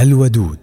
الودود.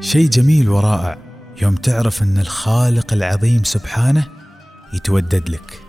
شيء جميل ورائع يوم تعرف أن الخالق العظيم سبحانه يتودد لك.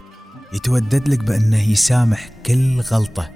يتودد لك بأنه يسامح كل غلطة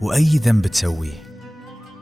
وأي ذنب تسويه.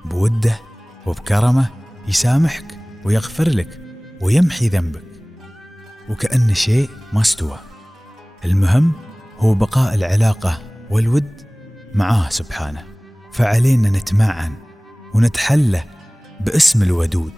بودة وبكرمة يسامحك ويغفر لك ويمحي ذنبك. وكأن شيء ما استوى. المهم هو بقاء العلاقة والود معاه سبحانه. فعلينا نتمعن ونتحلى باسم الودود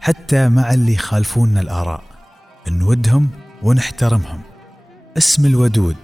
حتى مع اللي يخالفوننا الآراء نودهم ونحترمهم. اسم الودود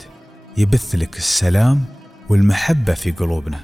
يبث لك السلام والمحبة في قلوبنا.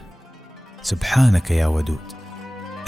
سبحانك يا ودود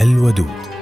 الودود.